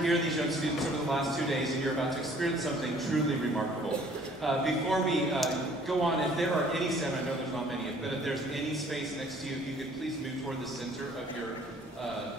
to hear these young students over the last two days, and you're about to experience something truly remarkable. Uh, before we uh, go on, if there are any, Sam, I know there's not many, but if there's any space next to you, if you could please move toward the center of your uh,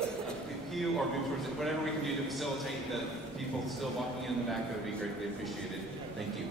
pew or move towards it, whatever we can do to facilitate the people still walking in the back, that would be greatly appreciated. Thank you.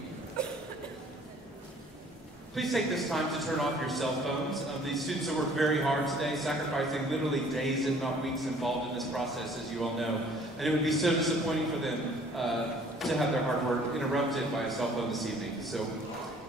Please take this time to turn off your cell phones. Um, these students have worked very hard today, sacrificing literally days, if not weeks, involved in this process, as you all know. And it would be so disappointing for them uh, to have their hard work interrupted by a cell phone this evening. So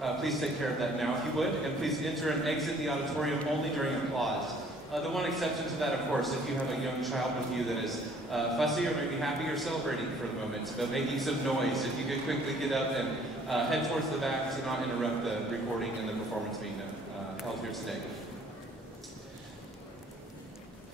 uh, please take care of that now, if you would. And please enter and exit the auditorium only during applause. Uh, the one exception to that, of course, if you have a young child with you that is uh, fussy or maybe happy or celebrating for the moment, but making some noise, if you could quickly get up and uh, head towards the back to not interrupt the recording and the performance being uh, held here today.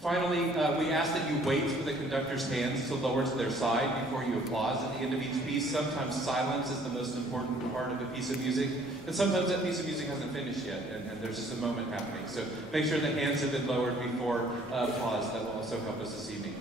Finally, uh, we ask that you wait for the conductor's hands to lower to their side before you applause at the end of each piece. Sometimes silence is the most important part of a piece of music, and sometimes that piece of music hasn't finished yet, and, and there's just a moment happening. So make sure the hands have been lowered before uh, applause. That will also help us this evening.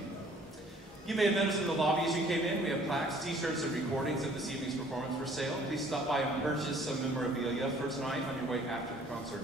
You may have noticed in the lobby as you came in, we have plaques, t-shirts, and recordings of this evening's performance for sale. Please stop by and purchase some memorabilia for tonight on your way after the concert.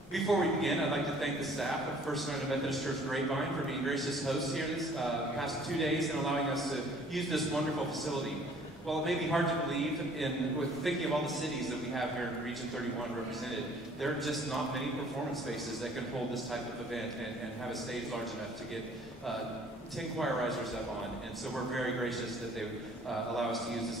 Before we begin, I'd like to thank the staff of First United Methodist Church Grapevine for being gracious hosts here these uh, past two days and allowing us to use this wonderful facility. While it may be hard to believe, in with thinking of all the cities that we have here in Region 31 represented, there are just not many performance spaces that can hold this type of event and, and have a stage large enough to get uh, 10 choir risers up on. And so we're very gracious that they uh, allow us to use this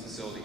facility.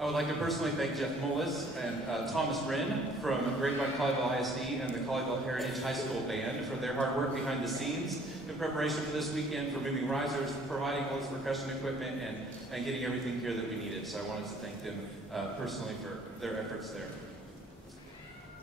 I would like to personally thank Jeff Mullis and uh, Thomas Wren from Grapevine Colleyville ISD and the Colleyville Heritage High School Band for their hard work behind the scenes in preparation for this weekend, for moving risers, providing all this percussion equipment, and, and getting everything here that we needed. So I wanted to thank them uh, personally for their efforts there.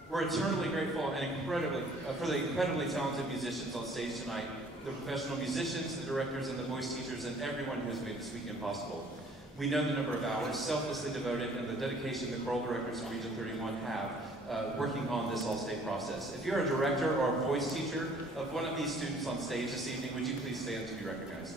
We're eternally grateful and incredibly uh, for the incredibly talented musicians on stage tonight, the professional musicians, the directors, and the voice teachers, and everyone who has made this weekend possible. We know the number of hours selflessly devoted and the dedication the choral directors of Region 31 have uh, working on this all-state process. If you're a director or a voice teacher of one of these students on stage this evening, would you please stand to be recognized?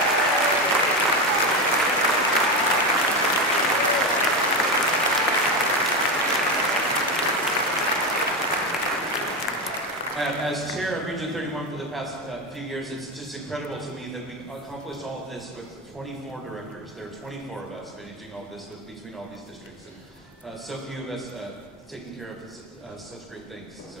As chair of Region 31 for the past uh, few years, it's just incredible to me that we accomplished all of this with 24 directors. There are 24 of us managing all this with, between all these districts. And uh, so few of us uh, taking care of uh, such great things. So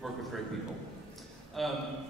work with great people. Um,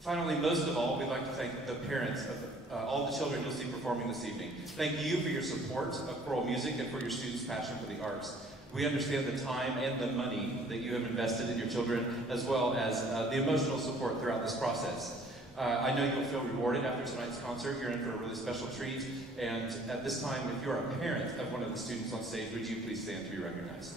finally, most of all, we'd like to thank the parents of uh, all the children you'll see performing this evening. Thank you for your support of choral music and for your students' passion for the arts. We understand the time and the money that you have invested in your children, as well as uh, the emotional support throughout this process. Uh, I know you'll feel rewarded after tonight's concert. You're in for a really special treat. And at this time, if you're a parent of one of the students on stage, would you please stand to be recognized?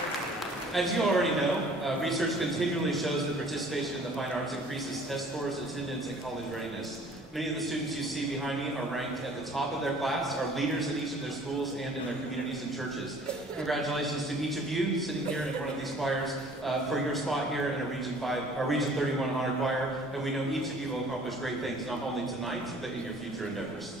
As you already know, uh, research continually shows that participation in the fine arts increases test scores, attendance, and college readiness. Many of the students you see behind me are ranked at the top of their class, are leaders in each of their schools and in their communities and churches. Congratulations to each of you sitting here in one of these choirs uh, for your spot here in a Region 5, our Region 31 Honor Choir, and we know each of you will accomplish great things, not only tonight, but in your future endeavors.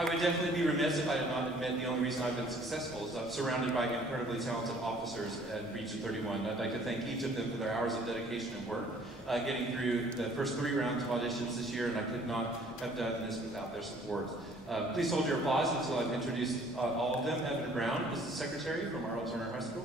I would definitely be remiss if I did not admit the only reason I've been successful is I'm surrounded by incredibly talented officers at Region 31. I'd like to thank each of them for their hours of dedication and work, uh, getting through the first three rounds of auditions this year, and I could not have done this without their support. Uh, please hold your applause until I've introduced uh, all of them. Evan Brown is the secretary from Arnold Turner High School.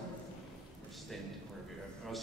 We're standing wherever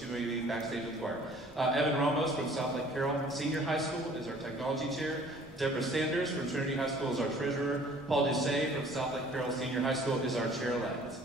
you may be backstage with choir. Uh, Evan Ramos from Southlake Carroll Senior High School is our technology chair. Deborah Sanders from Trinity High School is our treasurer. Paul Doucet from Southlake Carroll Senior High School is our chair elect. So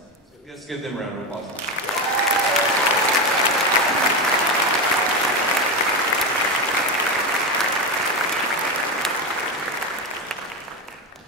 let's give them a round of applause.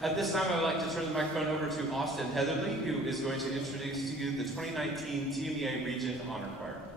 At this time, I would like to turn the microphone over to Austin Heatherly, who is going to introduce to you the 2019 TMEA Region Honor Choir.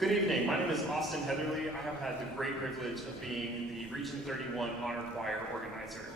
Good evening. My name is Austin Heatherly. I have had the great privilege of being the Region 31 Honor Choir organizer.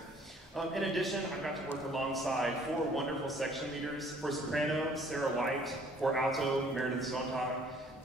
Um, in addition, I've got to work alongside four wonderful section leaders. For soprano, Sarah White. For alto, Meredith Sontag.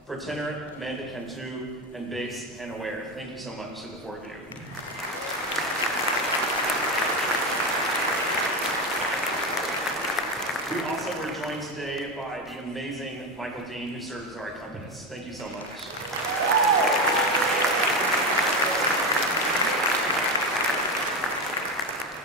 For tenor, Amanda Cantu. And bass, Hannah Ware. Thank you so much to the four of you. We also were joined today by the amazing Michael Dean, who serves as our accompanist. Thank you so much.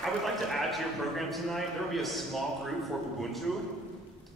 I would like to add to your program tonight, there will be a small group for Ubuntu.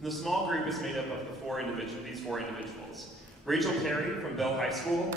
The small group is made up of the four individuals, these four individuals. Rachel Perry from Bell High School,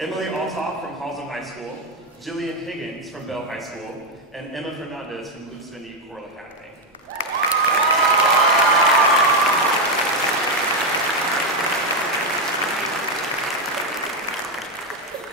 Emily Altoff from Halsam High School, Jillian Higgins from Bell High School, and Emma Fernandez from Luz Veni Choral Academy.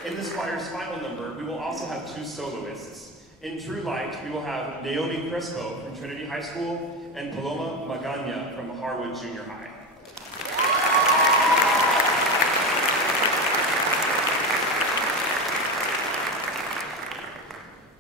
In this choir's final number, we will also have two soloists. In True Light, we will have Naomi Crespo from Trinity High School and Paloma Magana from Harwood Junior High.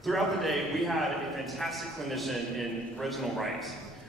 Throughout the day, we had a fantastic clinician in Reginald Wright.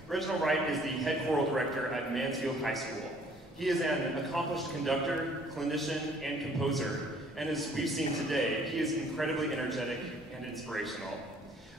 Reginald Wright is the head choral director at Mansfield High School. He is an accomplished conductor, clinician, and composer, and as we've seen today, he is incredibly energetic and inspirational.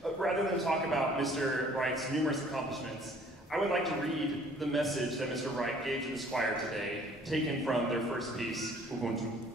Uh, rather than talk about Mr. Wright's numerous accomplishments, I would like to read the message that Mr. Wright gave to the choir today, taken from their first piece, Ubuntu.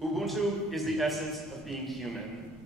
Ubuntu is the essence of being human.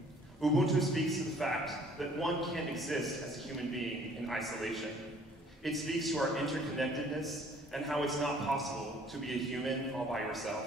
Ubuntu speaks to the fact that one can't exist as a human being in isolation. It speaks to our interconnectedness and how it's not possible to be a human all by yourself.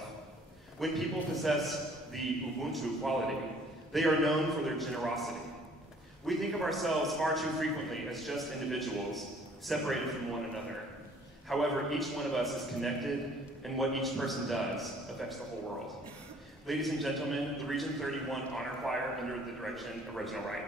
When people possess the Ubuntu quality, they are known for their generosity. We think of ourselves far too frequently as just individuals, separated from one another. However, each one of us is connected, and what each person does affects the whole world. Ladies and gentlemen, the Region 31 Honor Choir under the direction of Reginald Wright.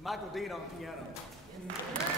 Michael Dean on piano.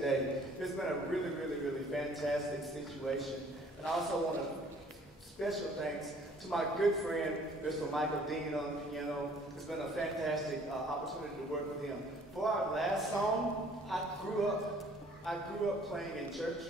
Today. It's been a really, really, really fantastic situation. And I also want to special thanks to my good friend, Mr. Michael Dean on the piano. It's been a fantastic uh, opportunity to work with him. For our last song, I grew up, I grew up playing in church,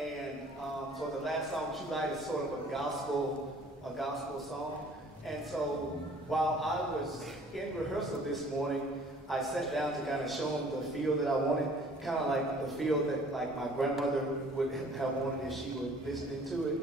and um, so the last song, True Light, is sort of a gospel, a gospel song. And so while I was in rehearsal this morning, I sat down to kind of show him the feel that I wanted, kind of like the feel that like my grandmother would have wanted if she was listening to it.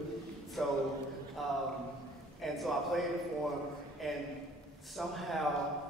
So, um, and so I played it for him, and somehow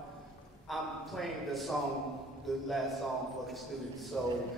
I'm playing the song, the last song for the students. So,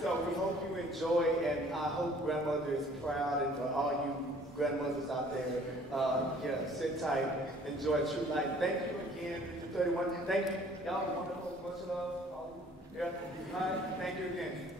so we hope you enjoy, and I hope grandmother is proud, and for all you grandmothers out there, uh, yeah, sit tight, enjoy True Light. Thank you again, Mr. 31. Thank you, y'all, wonderful, much love. Yeah, right, thank you again.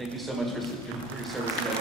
Thank you so much for, for your service and.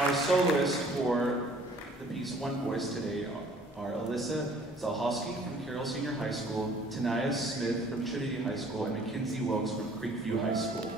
Our soloists for the piece One Voice today are Alyssa Zalhowski from Carroll Senior High School, Tanaya Smith from Trinity High School, and Mackenzie Wilkes from Creekview High School.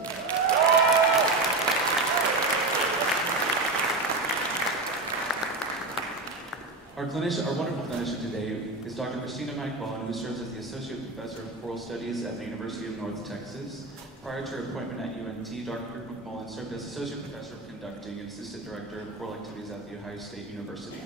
Our clinician, our wonderful clinician today is Dr. Kristina MacMullen, who serves as the Associate Professor of Choral Studies at the University of North Texas. Prior to her appointment at UNT, Dr. MacMullen served as Associate Professor of Conducting and Assistant Director of Choral Activities at The Ohio State University.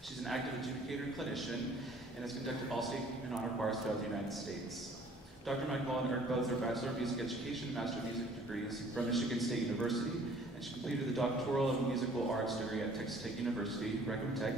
She's an active adjudicator and clinician and has conducted all state and honor choirs throughout the United States. Dr. MacMullen earned both her Bachelor of Music Education and Master of Music degrees from Michigan State University, and she completed the Doctoral of Musical Arts degree at Texas Tech University, Wreck 'Em Tech,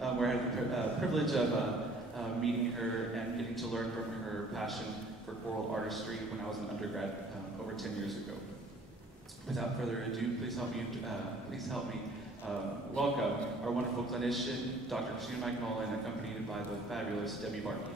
um, where I had the uh, privilege of uh, uh, meeting her and getting to learn from her passion for choral artistry when I was an undergrad um, over 10 years ago. Without further ado, please help me, uh, please help me uh, welcome our wonderful clinician, Dr. Kristina MacMullen, accompanied by the fabulous Debbie Barkey.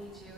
We do,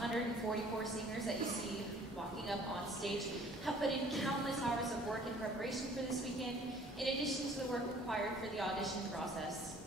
144 singers that you see walking up on stage have put in countless hours of work in preparation for this weekend, in addition to the work required for the audition process.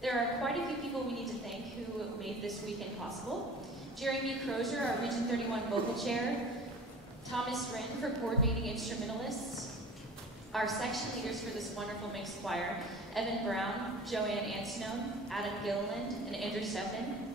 There are quite a few people we need to thank who made this weekend possible. Jeremy Crozier, our Region 31 vocal chair, Thomas Wren for coordinating instrumentalists, our section leaders for this wonderful mixed choir, Evan Brown, Joanne Anstone, Adam Gilliland, and Andrew Steffen,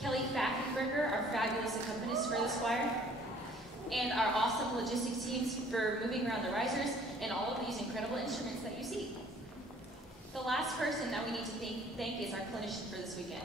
Kelly Pfaffenberger, our fabulous accompanist for this choir, and our awesome logistics teams for moving around the risers and all of these incredible instruments that you see. The last person that we need to thank, thank is our clinician for this weekend.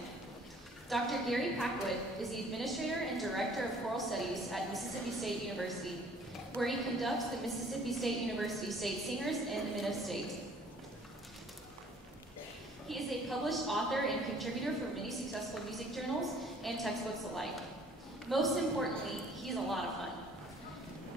Dr. Gary Packwood is the administrator and director of choral studies at Mississippi State University, where he conducts the Mississippi State University State Singers and the Men of State. He is a published author and contributor for many successful music journals and textbooks alike. Most importantly, he's a lot of fun.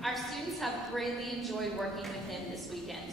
Our students have greatly enjoyed working with him this weekend.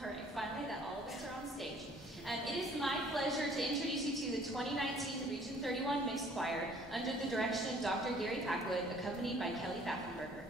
All right, finally that all of us are on stage. Um, it is my pleasure to introduce you to the 2019 Region 31 Mixed Choir under the direction of Dr. Gary Packwood, accompanied by Kelly Pfaffenberger.